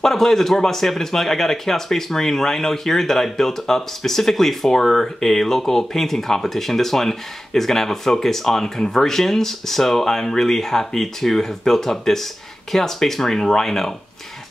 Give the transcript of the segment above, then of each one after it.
What up players, it's Warboss Sam in his mug. I got a Chaos Space Marine Rhino here that I built up specifically for a local painting competition. This one is gonna have a focus on conversions, so I'm really happy to have built up this Chaos Space Marine Rhino.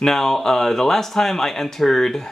Now, uh, the last time I entered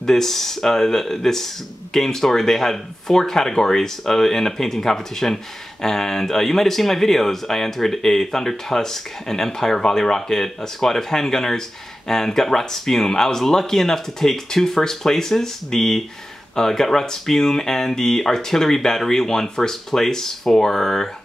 this uh, the, this game store, they had four categories uh, in a painting competition, and uh, you might have seen my videos. I entered a Thunder Tusk, an Empire Volley Rocket, a squad of handgunners, and Gutrot Spume. I was lucky enough to take two first places. The uh, Gutrot Spume and the Artillery Battery won first place for,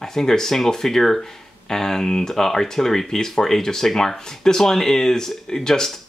I think their single figure and uh, artillery piece for Age of Sigmar. This one is just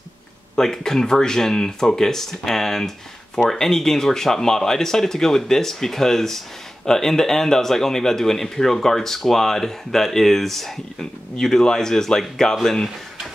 like conversion focused and for any Games Workshop model. I decided to go with this because uh, in the end I was like, oh maybe I'll do an Imperial Guard squad that is utilizes like goblin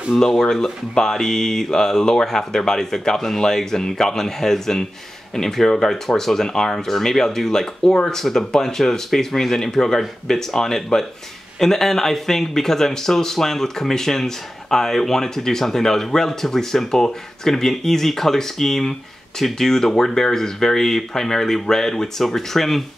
lower body, uh, lower half of their bodies, the goblin legs and goblin heads and, and Imperial Guard torsos and arms, or maybe I'll do like orcs with a bunch of Space Marines and Imperial Guard bits on it, but in the end, I think because I'm so slammed with commissions, I wanted to do something that was relatively simple. It's gonna be an easy color scheme to do. The word bearers is very primarily red with silver trim.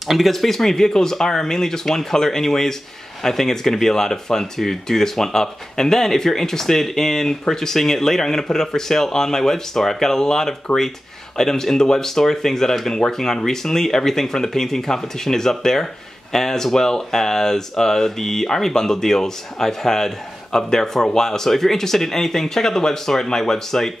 And because Space Marine vehicles are mainly just one color anyways, I think it's gonna be a lot of fun to do this one up. And then if you're interested in purchasing it later, I'm gonna put it up for sale on my web store. I've got a lot of great items in the web store, things that I've been working on recently. Everything from the painting competition is up there, as well as uh, the army bundle deals I've had up there for a while. So if you're interested in anything, check out the web store at my website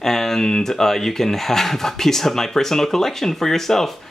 and uh, you can have a piece of my personal collection for yourself.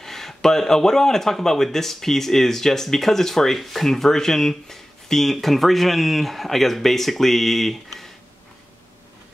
But uh, what I want to talk about with this piece is just because it's for a conversion theme, conversion, I guess basically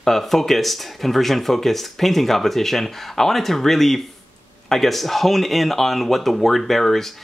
uh, focused, conversion focused painting competition, I wanted to really, I guess, hone in on what the word bearers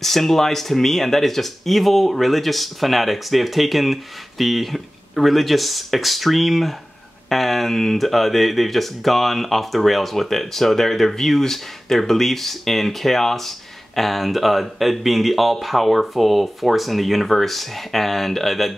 symbolize to me, and that is just evil religious fanatics. They have taken the religious extreme and uh, they, they've just gone off the rails with it. So their, their views, their beliefs in chaos, and uh, being the all-powerful force in the universe, and uh, that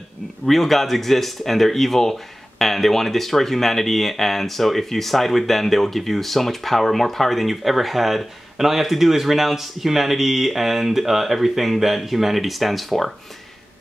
real gods exist and they're evil, and they want to destroy humanity, and so if you side with them, they will give you so much power, more power than you've ever had, and all you have to do is renounce humanity and uh, everything that humanity stands for.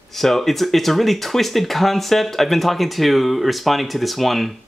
So it's, it's a really twisted concept. I've been talking to, responding to this one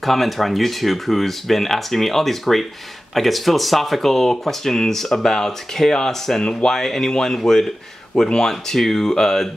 commenter on YouTube who's been asking me all these great, I guess, philosophical questions about chaos and why anyone would would want to uh,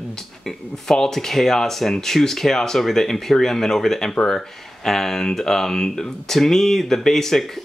fall to chaos and choose chaos over the Imperium and over the Emperor. And um, to me, the basic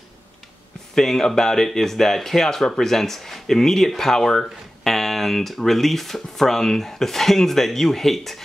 thing about it is that chaos represents immediate power and relief from the things that you hate.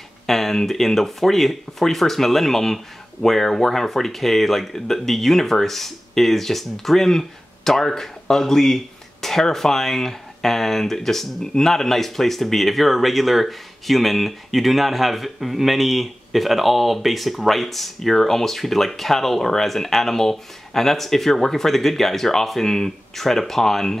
And in the 40, 41st millennium, where Warhammer 40k, like the, the universe is just grim, dark, ugly, terrifying, and just not a nice place to be. If you're a regular human, you do not have many, if at all, basic rights. You're almost treated like cattle or as an animal. And that's if you're working for the good guys, you're often tread upon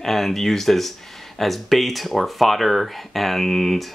and used as as bait or fodder and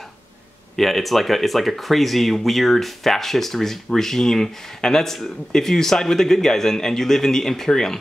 yeah, it's like a it's like a crazy, weird, fascist re regime, and that's if you side with the good guys and, and you live in the Imperium.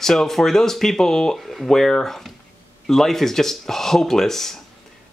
So for those people where life is just hopeless,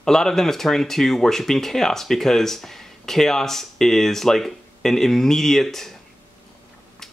a lot of them have turned to worshiping chaos because chaos is like an immediate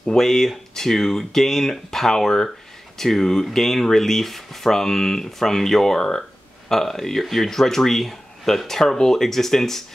way to gain power, to gain relief from from your uh, your, your drudgery, the terrible existence.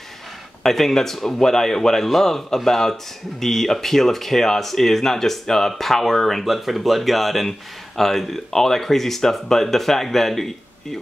I think that's what I what I love about the appeal of chaos is not just uh, power and blood for the blood god and uh, all that crazy stuff, but the fact that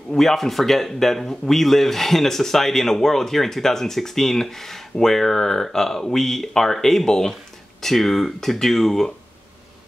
we often forget that we live in a society in a world here in 2016 where uh, we are able to to do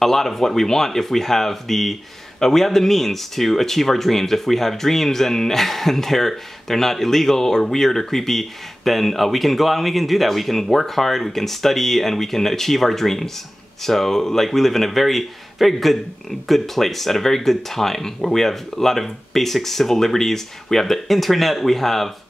a lot of what we want if we have the uh, we have the means to achieve our dreams. If we have dreams and, and they're they're not illegal or weird or creepy, then uh, we can go out and we can do that. We can work hard, we can study, and we can achieve our dreams. So like we live in a very, very good, good place at a very good time where we have a lot of basic civil liberties. We have the internet, we have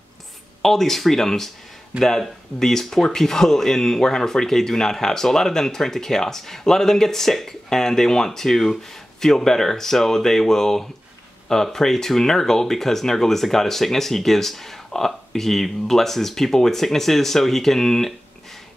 all these freedoms that these poor people in Warhammer 40k do not have. So a lot of them turn to chaos. A lot of them get sick and they want to feel better. So they will uh, pray to Nurgle because Nurgle is the god of sickness. He gives, uh, he blesses people with sicknesses so he can,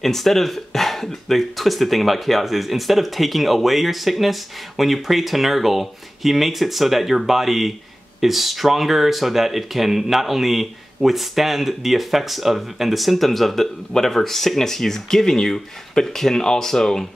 instead of, the twisted thing about chaos is instead of taking away your sickness, when you pray to Nurgle, he makes it so that your body is stronger so that it can not only withstand the effects of and the symptoms of the, whatever sickness he's giving you, but can also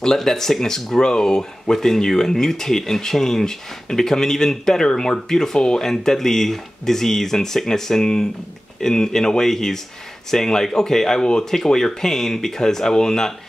let that sickness grow within you and mutate and change and become an even better, more beautiful and deadly disease and sickness. And in, in a way, he's saying like, okay, I will take away your pain because I will not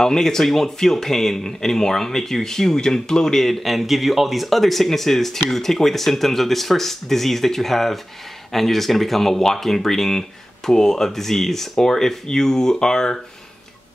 I'll make it so you won't feel pain anymore. I'll make you huge and bloated and give you all these other sicknesses to take away the symptoms of this first disease that you have and you're just gonna become a walking, breeding pool of disease. Or if you are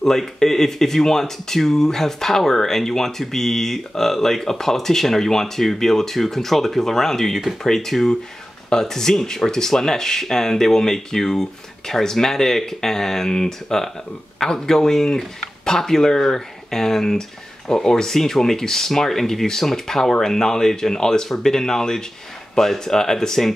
like if, if you want to have power and you want to be uh, like a politician or you want to be able to control the people around you, you could pray to uh, to Tzeentch or to Slaanesh and they will make you charismatic and uh, outgoing popular and or, or Tzeentch will make you smart and give you so much power and knowledge and all this forbidden knowledge but uh, at the same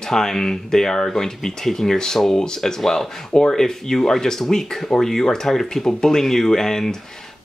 time they are going to be taking your souls as well. Or if you are just weak or you are tired of people bullying you and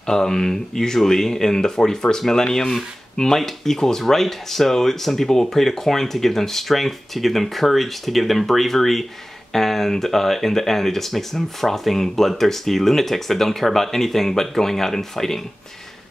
um, usually in the 41st millennium might equals right. So some people will pray to Khorne to give them strength to give them courage to give them bravery. And uh, in the end it just makes them frothing bloodthirsty lunatics that don't care about anything but going out and fighting.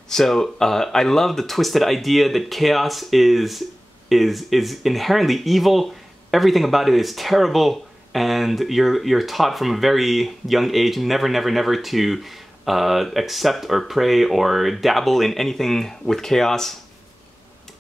So uh, i love the twisted idea that chaos is is is inherently evil everything about it is terrible and you're you're taught from a very young age never never never to uh, accept or pray or dabble in anything with chaos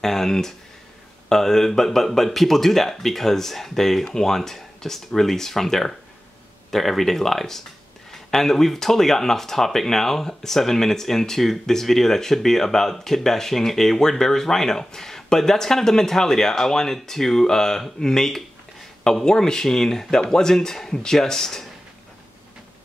and uh, but but but people do that because they want just release from their their everyday lives. And we've totally gotten off topic now, seven minutes into this video that should be about kit bashing a word bearer's rhino. But that's kind of the mentality. I wanted to uh, make a war machine that wasn't just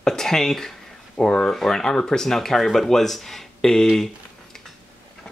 a tank or, or an armored personnel carrier, but was a,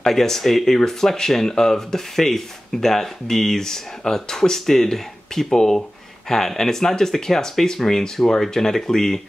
I guess, a, a reflection of the faith that these uh, twisted people had. And it's not just the Chaos Space Marines who are genetically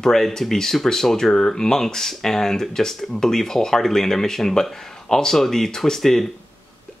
bred to be super soldier monks and just believe wholeheartedly in their mission, but also the twisted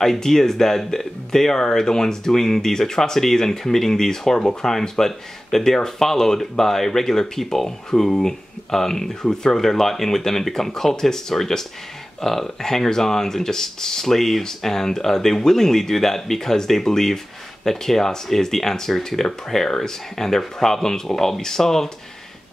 ideas that they are the ones doing these atrocities and committing these horrible crimes, but that they are followed by regular people who um, who throw their lot in with them and become cultists or just uh, hangers-ons and just slaves, and uh, they willingly do that because they believe that chaos is the answer to their prayers and their problems will all be solved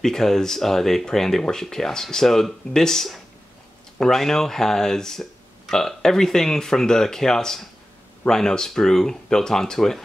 because uh, they pray and they worship chaos. So this rhino has uh, everything from the chaos rhino sprue built onto it.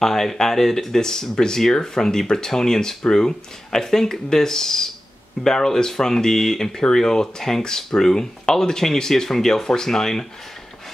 I've added this brazier from the Bretonnian sprue. I think this barrel is from the Imperial tank sprue. All of the chain you see is from Gale Force 9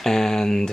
and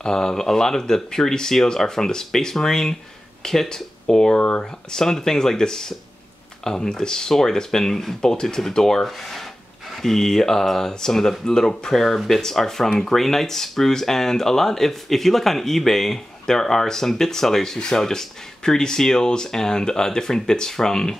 uh, a lot of the purity seals are from the Space Marine kit or some of the things like this um, this sword that's been bolted to the door. The uh, some of the little prayer bits are from Grey Knight sprues and a lot if if you look on eBay there are some bit sellers who sell just purity seals and uh, different bits from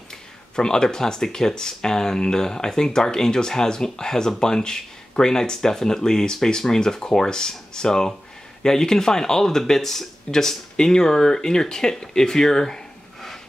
from other plastic kits. And uh, I think Dark Angels has has a bunch. Grey Knights definitely Space Marines of course. So yeah, you can find all of the bits just in your in your kit if you're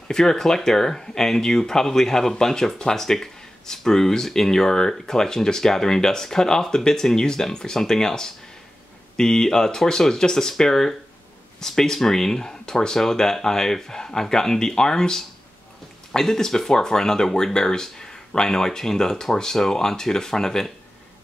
if you're a collector and you probably have a bunch of plastic sprues in your collection just gathering dust, cut off the bits and use them for something else. The uh, torso is just a spare Space Marine torso that I've I've gotten. The arms, I did this before for another Word Bearer's Rhino. I chained the torso onto the front of it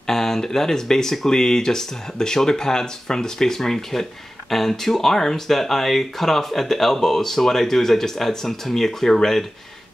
and that is basically just the shoulder pads from the Space Marine kit and two arms that I cut off at the elbows. So what I do is I just add some Tamiya Clear Red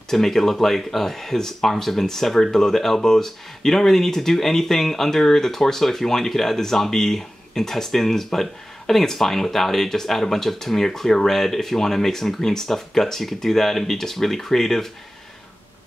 to make it look like uh, his arms have been severed below the elbows. You don't really need to do anything under the torso. If you want, you could add the zombie intestines, but I think it's fine without it. Just add a bunch of Tamiya Clear Red. If you want to make some green stuff guts, you could do that and be just really creative.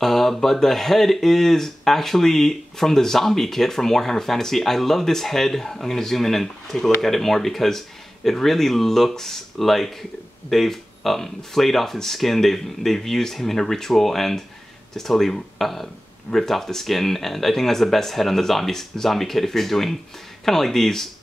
Uh, but the head is actually from the zombie kit from Warhammer Fantasy. I love this head. I'm gonna zoom in and take a look at it more because it really looks like they've um, flayed off his skin. They've they've used him in a ritual and just totally uh, ripped off the skin. And I think that's the best head on the zombie zombie kit if you're doing kind of like these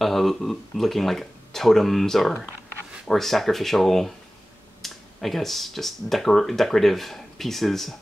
uh, looking like totems or or sacrificial I guess, just decor decorative pieces.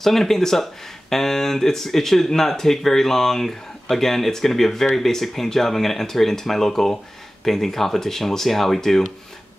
So I'm gonna paint this up and it's it should not take very long. Again, it's gonna be a very basic paint job. I'm gonna enter it into my local painting competition. We'll see how we do.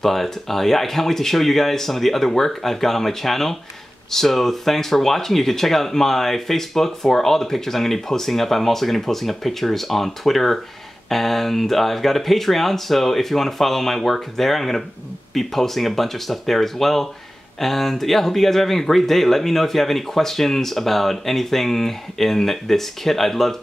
But uh, yeah, I can't wait to show you guys some of the other work I've got on my channel. So thanks for watching. You can check out my Facebook for all the pictures I'm gonna be posting up. I'm also gonna be posting up pictures on Twitter and I've got a Patreon, so if you want to follow my work there, I'm going to be posting a bunch of stuff there as well. And yeah, hope you guys are having a great day. Let me know if you have any questions about anything in this kit. I'd love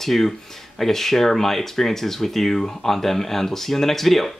to, I guess, share my experiences with you on them, and we'll see you in the next video.